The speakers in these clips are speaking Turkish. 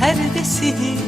perdesini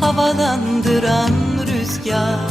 havalandıran rüzgar.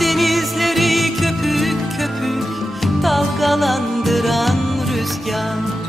Denizleri köpük köpük dalgalandıran rüzgar.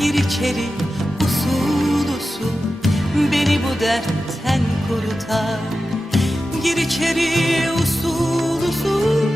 Gir içeri usul usul beni bu dertten kurutar Gir içeri usul usul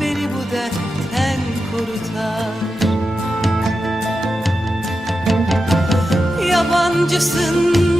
beni bu dertten kurutar Yabancısın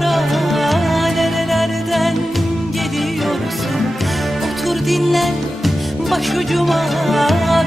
Nerelerden geliyorsun Otur dinlen başucuma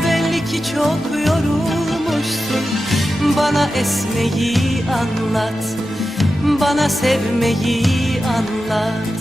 Belli ki çok yorulmuşsun. Bana esmeyi anlat Bana sevmeyi anlat.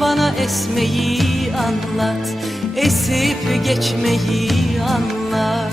Bana esmeyi anlat Esip geçmeyi Anlat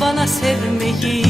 bana sevmeyi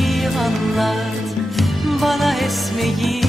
anlat Bana esmeyi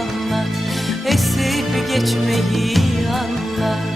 anlat Esip geçmeyi anlat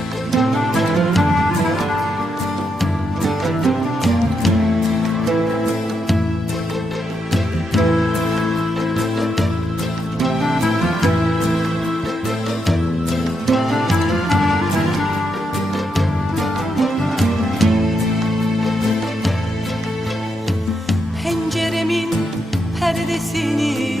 perdesini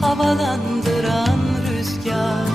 havalandıran rüzgar.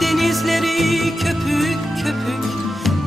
Denizleri köpük köpük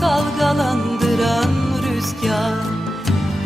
dalgalandıran rüzgar.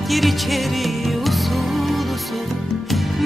Gir içeri usul usul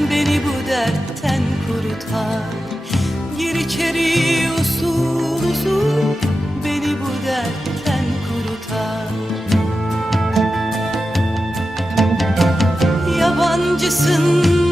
beni bu dertten kurutar Gir içeri usul usul beni bu dertten kurutar Yabancısın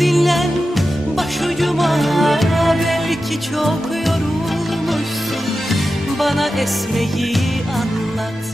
Dinlen başucuma Belki çok yorulmuşsun. Bana esmeyi anlat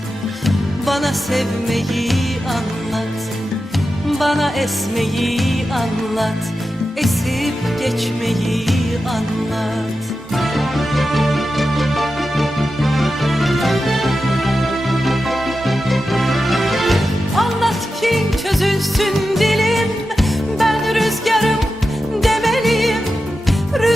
Bana sevmeyi anlat Bana esmeyi anlat Esip geçmeyi anlat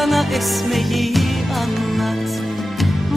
Bana esmeyi anlat.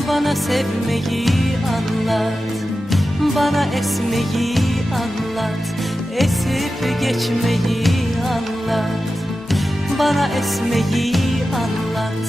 Bana sevmeyi anlat. Bana esmeyi anlat. Esip geçmeyi anlat. Bana esmeyi anlat.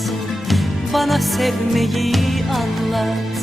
Bana sevmeyi anlat.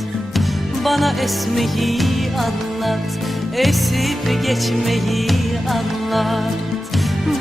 Bana esmeyi anlat. Esip geçmeyi anlat.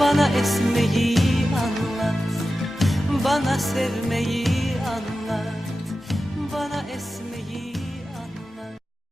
Bana esmeyi Bana sevmeyi anlat bana esmeyi